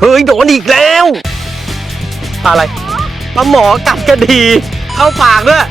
เฮ้ยโดนอีกแล้วปลาอะไรปลาหมอกัดกระดี เข้าปากด้วย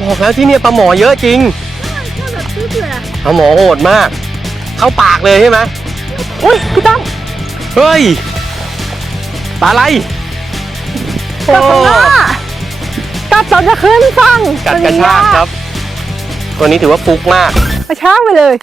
บอกแล้วที่เนี่ยปลาหมอเยอะจริงถ้าแบบซื้อเผื่อปลาหมอโหดมาก เข้าปากเลยใช่ไหมอุ้ยพี่ตั้งเฮ้ยปลาอะไรกัดตรงหน้ากัดตอนจะขึ้นฟังกัดกระชากครับ ตัวนี้ถือว่าฟุกมากกระชากไปเลย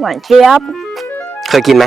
หวานเจี๊ยบ เคยกินไหม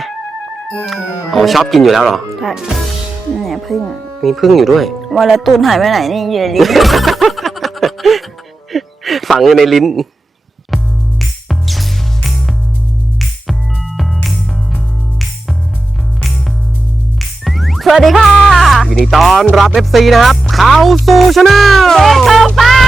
อ๋อชอบกินอยู่แล้วเหรอ ใช่เนี่ยพึ่งมีพึ่งอยู่ด้วยวันละตูนหายไปไหนนี่อยู่ในลิ้น ฝังอยู่ในลิ้น สวัสดีค่ะ ยินดีต้อนรับ FC นะครับ เข้าสู่ช anel เด็กเติมป้า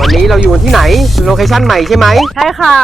วันนี้เราอยู่ที่ไหน โลเคชั่นใหม่ใช่ไหมใช่ค่ะ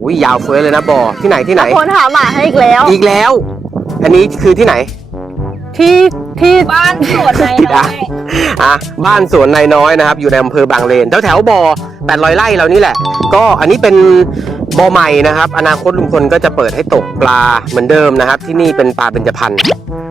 โอ้ยยาวเฟ้ยเลยนะบอที่ไหนที่ไหน คนหาหมาให้อีกแล้ว อีกแล้ว อันนี้คือที่ไหน ที่ที่บ้านสวนในที่อะอะบ้านสวนนายน้อยนะครับ อยู่ในอำเภอบางเลนแถวแถวๆบ่อ800ไร่เรานี่แหละ ก็อันนี้เป็นบ่อใหม่นะครับ อนาคตลุงพลก็จะเปิดให้ตกปลาเหมือนเดิมนะครับ ที่นี่เป็นปลาเบญจพรรณ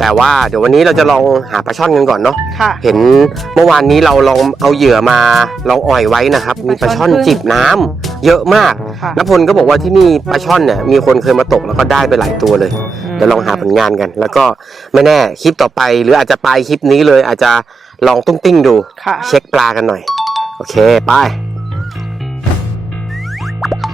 แต่ว่าเดี๋ยววันนี้เราจะลองหาปลาช่อนกันก่อนเนาะค่ะ เห็นเมื่อวานนี้เราลองเอาเหยื่อมาลองอ่อยไว้นะครับ มีปลาช่อนจิบน้ำเยอะมากค่ะ นพลก็บอกว่าที่นี่ปลาช่อนเนี่ยมีคนเคยมาตกแล้วก็ได้ไปหลายตัวเลย เดี๋ยวลองหาผลงานกัน แล้วก็ไม่แน่คลิปต่อไป หรืออาจจะปลายคลิปนี้เลยอาจจะลองตุ้งติ้งดู ค่ะเช็คปลากันหน่อย โอเคไป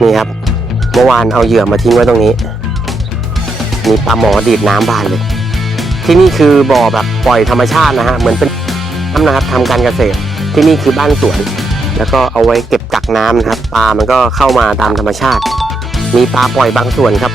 นี่ครับ เมื่อวานเอาเหยื่อมาทิ้งไว้ตรงนี้ มีปลาหมอดีดน้ำบานเลย ที่นี่คือบ่อแบบปล่อยธรรมชาตินะฮะเหมือนเป็นน้ำนะครับทำการเกษตร ที่นี่คือบ้านสวน แล้วก็เอาไว้เก็บกักน้ำนะครับปลามันก็เข้ามาตามธรรมชาติ มีปลาปล่อยบางส่วนครับ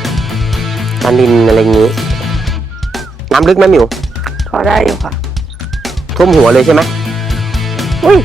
ปลานินอะไรอย่างนี้ น้ำลึกไหมหมิวพอได้อยู่ค่ะ ท่วมหัวเลยใช่ไหมอุ้ย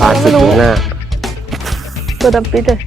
ปลาสิบอยู่หน้าตัวดำปิดเลย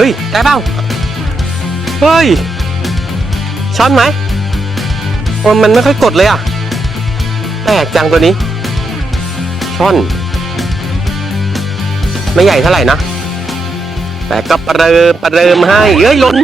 เฮ้ยได้เปล่าเฮ้ยช้อนไหมโอ้มันไม่ค่อยกดเลยอะแปลกจังตัวนี้ ช่อน ไม่ใหญ่เท่าไหร่นะ แต่ก็ประเริมประเริมให้เอ้ยล่น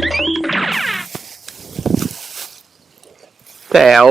แจ๋ว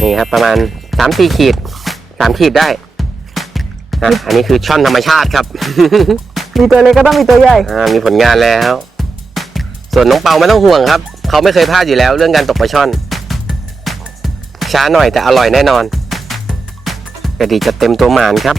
นี่ครับประมาณสามสี่ขีดสามขีดได้นะอันนี้คือช่อนธรรมชาติครับ มีตัวเล็กก็ต้องมีตัวใหญ่ อ่ามีผลงานแล้ว ส่วนน้องเปาไม่ต้องห่วงครับ เขาไม่เคยพลาดอยู่แล้วเรื่องการตกปลาช่อน ช้าหน่อยแต่อร่อยแน่นอนกระดีจะเต็มตัวหมานครับ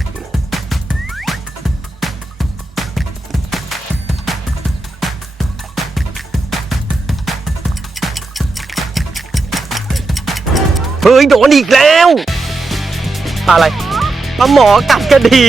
เฮ้ยโดนอีกแล้วปลาอะไรปลาหมอกัดกระดี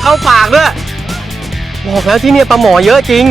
เข้าปากด้วย บอกแล้วที่เนี่ยปลาหมอเยอะจริง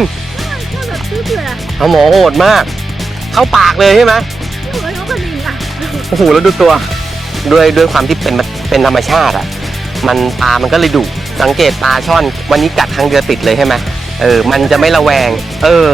ถ้าแบบซื้อเผื่อปลาหมอโหดมาก เข้าปากเลยใช่ไหมไม่เหมือนเขากระดิ่งอะโอ้โหแล้วดูตัวด้วยด้วยความที่เป็นเป็นธรรมชาติอะ มันปลามันก็เลยดุสังเกตปลาช่อน วันนี้กัดครั้งเดียวติดเลยใช่ไหมเออ มันจะไม่ระแวง เออ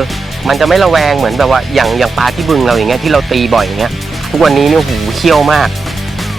มันจะไม่ระแวงเหมือนแบบว่าอย่างอย่างปลาที่บึงเราอย่างเงี้ยที่เราตีบ่อยอย่างเงี้ยทุกวันนี้เนี่ยหูเขี้ยวมาก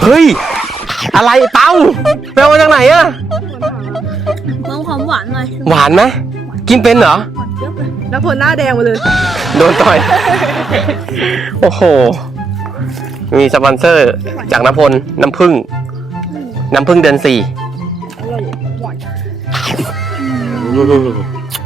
เฮ้ย อะไรเต้าไปเอามาจากไหนอะ หน่อยหวานไหมกินเป็นเหรอหวานเจี๊ยบเลยแล้วผลหน้าแดงมาเลย โดนต่อย โอ้โห มีสปอนเซอร์จากน้ำพล น้ำผึ้งน้ำผึ้งเดือนสี่ อร่อยหวาน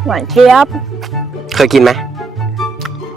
หวานเจี๊ยบเคยกินไหม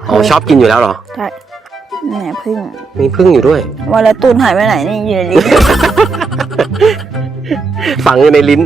อ๋อชอบกินอยู่แล้วเหรอ ใช่เนี่ยพึ่งมีผึ้งอยู่ด้วย วันละตูนหายไปไหนนี่อยู่ในลิ้น ฝังอยู่ในลิ้น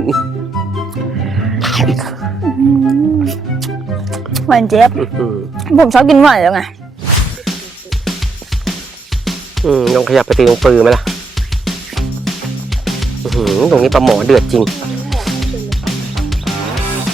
หวานเจี๊ยบอื้อหือผมชอบกินหวานแล้วไงอืมลองขยับไปตีตรงปือไหมล่ะอื้อหือตรงนี้ปลาหมอเดือดจริง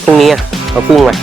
พรุ่งนี้อะเอากุ้งมา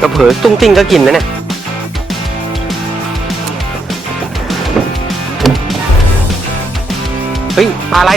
ก็เผลอตุ้งติ้งก็กินนะเนี่ยเฮ้ยปลาอะไร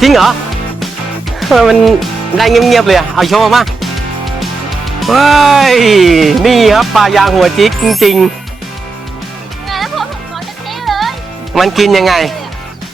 จริงเหรอทำไมมันได้เงียบๆเลยอะเอาโชว์มาเฮ้ย นี่ครับปลายางหัวจิกจริงไงแล้วผมผมนอนจะเท่เลย ๆ มันกินยังไง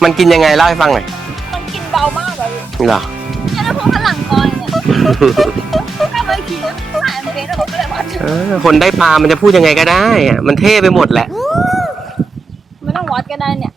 มันกินยังไงเล่าให้ฟังหน่อยมันกินเบามากเลยเหรอไงแล้วผมพลังก่อนเนี่ยก็ไม่กินแล้วถ่ายมันเป็นแล้วผมก็เลยวัดเออคนได้ปลา มันจะพูดยังไงก็ได้อะมันเท่ไปหมดแหละ ไม่ต้องวัดก็ได้เนี่ย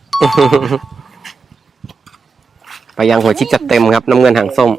ปลายางหัวชิกจัดเต็มครับน้ำเงินหางส้ม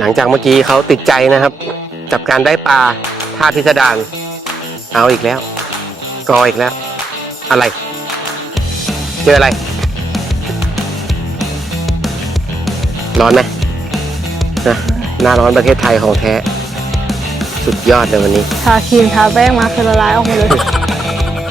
หลังจากเมื่อกี้เขาติดใจนะครับกับการได้ปลาท่าพิสดารเอาอีกแล้ว กออีกแล้ว อะไร เจออะไร ร้อนไหมนะหน้าร้อนประเทศไทยของแท้ สุดยอดเลยวันนี้ ทาครีมทาแป้งมาคือละลายออกมาเลย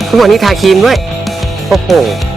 ทุกวันนี้ทาครีมด้วย โอ้โหทา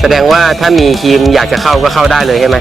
แสดงว่าถ้ามีครีมอยากจะเข้าก็เข้าได้เลยใช่ไหม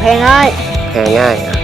แพ้ง่ายแพ้ง่ายอะ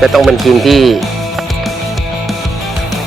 ก็ต้องเป็นครีมที่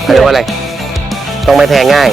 เขาเรียกว่าอะไร ต้องไม่แพ้ง่าย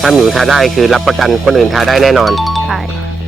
ถ้าหมิวทาได้คือรับประกันคนอื่นทาได้แน่นอน ใช่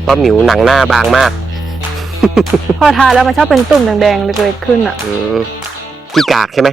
เพราะหมิวหนังหน้าบางมากพอทาแล้วมันชอบเป็นตุ่มแดงๆเล็กๆขึ้นอะ อืมขี้กากใช่ไหม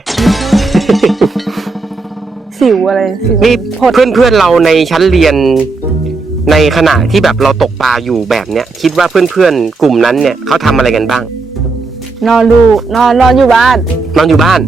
สิวอะไรสิวนี่ผดเพื่อนเพื่อนๆเราในชั้นเรียน ในขณะที่แบบเราตกปลาอยู่แบบเนี้ยคิดว่าเพื่อนเพื่อนๆกลุ่มนั้นเนี่ยเขาทำอะไรกันบ้าง นอนดูนอนนอนอยู่บ้านนอนอยู่บ้าน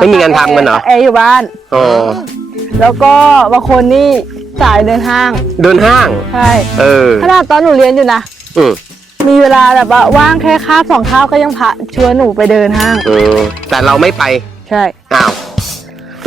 ไม่มีงานทำกันเหรอ แอร์อยู่บ้าน อ๋อแล้วก็บางคนนี่สายเดินห้างเดินห้าง ใช่เออขนาดตอนหนูเรียนอยู่นะอืมมีเวลาแบบว่าว่างแค่คาบสองคาบก็ยังพาชวนหนูไปเดินห้าง เออแต่เราไม่ไปใช่อ้าว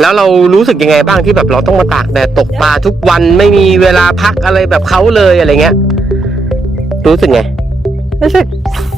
แล้วเรารู้สึกยังไงบ้างที่แบบเราต้องมาตากแดดตกปลาทุกวันไม่มีเวลาพักอะไรแบบเขาเลยอะไรเงี้ย รู้สึกไงรู้สึก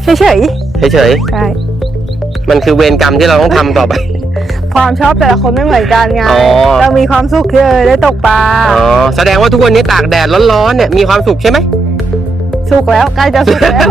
เฉยเฉยๆใช่ๆมันคือเวรกรรมที่เราต้องทำต่อไป ความชอบแต่ละคนไม่เหมือนกันไงอ๋อ เรามีความสุขที่เออได้ตกปลาอ๋อแสดงว่าทุกวันนี้ตากแดดร้อนๆเนี่ยมีความสุขใช่ไหม สุกแล้วใกล้จะสุกแล้ว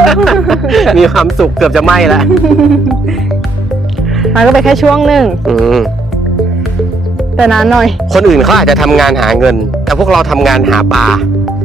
มีความสุขเกือบจะไหม้แล้วมันก็เป็นแค่ช่วงหนึ่ง อืม แต่นานหน่อย คนอื่นเขาอาจจะทำงานหาเงิน แต่พวกเราทำงานหาปลา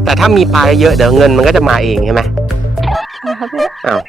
แต่ถ้ามีปลาเยอะเดี๋ยวเงินมันก็จะมาเองใช่ไหมอ้าว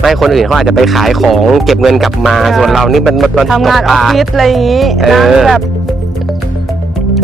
ไม่คนอื่นเขาอาจจะไปขายของเก็บเงินกลับมาใช่ส่วนเรานี่มันมันมันทำงานตกอปอฟลา ฟิศอะไรอย่างนี้เออนั่งแบบ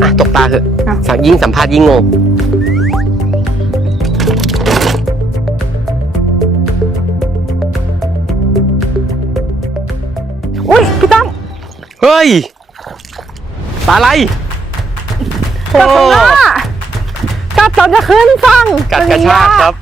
อะตกปลาเถอะอะสักยิ่งสัมภาษณ์ยิ่งงง เฮ้ยปลาอะไรกลับข้างหน้ากัดตอนจะขึ้นฟังกัดกระชากครับ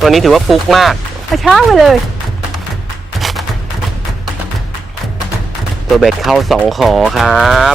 ตัวนี้ถือว่าฟุกมาก กระชากไปเลย ตัวเบ็ดเข้าสองขอครับ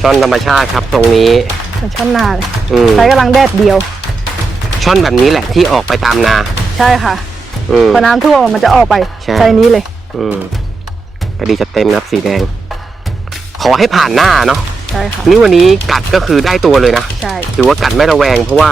ช่อนธรรมชาติครับตรงนี้มันช่อนนาเลยอืมใช้กำลังแดดเดียว ช่อนแบบนี้แหละที่ออกไปตามนา ใช่ค่ะอืม พอน้ำท่วมมันจะออกไปใช่ใช้นี้เลย อืมกระดีจะเต็มนะครับสีแดง ขอให้ผ่านหน้าเนาะใช่ค่ะนี่วันนี้กัดก็คือได้ตัวเลยนะใช่ถือว่ากัดไม่ระแวง เพราะว่า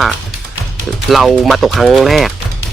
เรามาตกครั้งแรก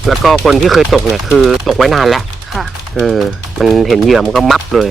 แล้วก็คนที่เคยตกเนี่ยคือตกไว้นานแล้วค่ะเออมันเห็นเหยื่อมันก็มับเลย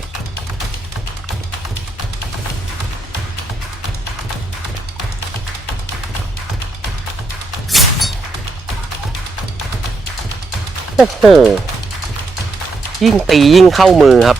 โอ้โหยิ่งตียิ่งเข้ามือครับ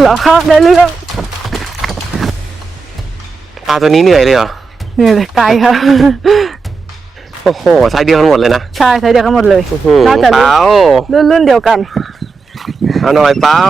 เหรอคะได้เรื่องปลาตัวนี้เหนื่อยเลยเหรอเนี่ยเลยไกลครับ โอ้โหไซส์เดียวกันหมดเลยนะใช่ใช้เดียวกันหมดเลยอื้อหือน่าจะเปรุ่นล่ารุ่นรุ่นเดียวกัน เอาหน่อยเป้า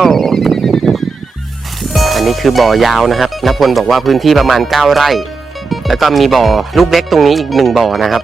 อันนี้คือบ่อยาวนะครับนพลบอกว่าพื้นที่ประมาณ 9 ไร่ แล้วก็มีบ่อลูกเล็กตรงนี้อีกหนึ่งบ่อนะครับ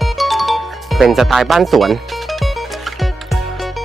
เป็นสไตล์บ้านสวน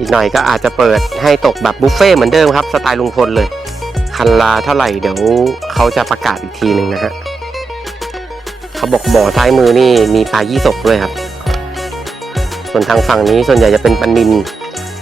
อีกหน่อยก็อาจจะเปิดให้ตกแบบบุฟเฟ่เหมือนเดิมครับสไตล์ลุงพลเลย คันลาเท่าไหร่เดี๋ยวเขาจะประกาศอีกทีหนึ่งนะฮะเขาบอกบ่อซ้ายมือนี่มีปลายี่สกด้วยครับ ส่วนทางฝั่งนี้ส่วนใหญ่จะเป็นปลานิล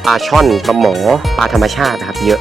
ปลาช่อนปลาหมอปลาธรรมชาติครับ เยอะ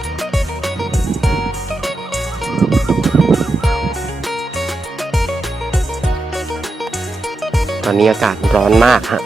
ตอนนี้อากาศร้อนมากฮะ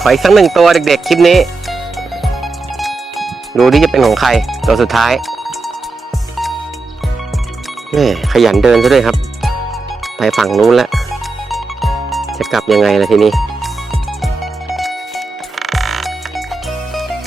ขออีกสักหนึ่งตัวเด็กๆ คลิปนี้ ดูที่จะเป็นของใคร ตัวสุดท้ายแม่ขยันเดินซะด้วยครับ ไปฝั่งนู้นแล้วจะกลับยังไงล่ะทีนี้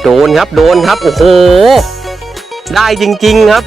โดนครับโดนครับ โอ้โห ได้จริงๆครับ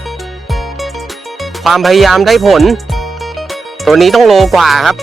ความพยายามได้ผล ตัวนี้ต้องโลกว่าครับ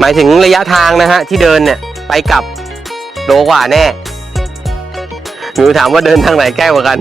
หมายถึงระยะทางนะฮะที่เดินเนี่ยไปกลับโลกว่าแน่หนูถามว่าเดินทางไหนใกล้กว่ากัน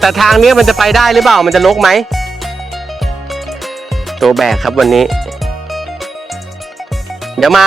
แต่ทางเนี้ยมันจะไปได้หรือเปล่ามันจะลกไหมตัวแบกครับวันนี้ เดี๋ยวมา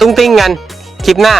ตุ้งติ้งกัน คลิปหน้า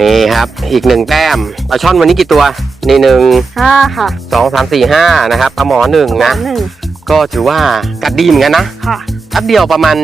นี่ครับ อีกหนึ่งแต้มปลาช่อนวันนี้กี่ตัว นี่หนึ่งห้าค่ะสองสามสี่ห้านะครับปลาหมอหนึ่งนะหนึ่ง ก็ถือว่ากัดดีเหมือนกันนะค่ะแป๊บเดียวประมาณ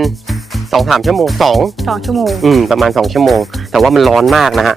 สองสามชั่วโมงสองสองชั่วโมงอืมประมาณ2ชั่วโมง แต่ว่ามันร้อนมากนะฮะ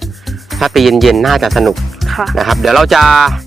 ถ้าตีเย็นๆน่าจะสนุกค่ะ นะครับ เดี๋ยวเราจะ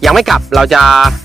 ยังไม่กลับเราจะ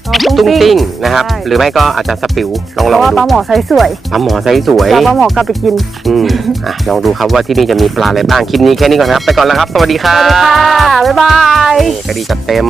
เอาตุ้งติ้งนะครับ ใช่ หรือไม่ก็อาจจะสปิวลองเพลองราะว่าดูปลาหมอไซส์สวยปลาหมอไซส์สวย แล้วปลาหมอกลับไปกิน อืมอะลองดูครับว่าที่นี่จะมีปลาอะไรบ้างคลิปนี้แค่นี้ก่อนนะครับ ไปก่อนแล้วครับ สวัสดีคสรัวัสดีค่ะ บบ๊ายบาย นี่กระดีจัดเต็ม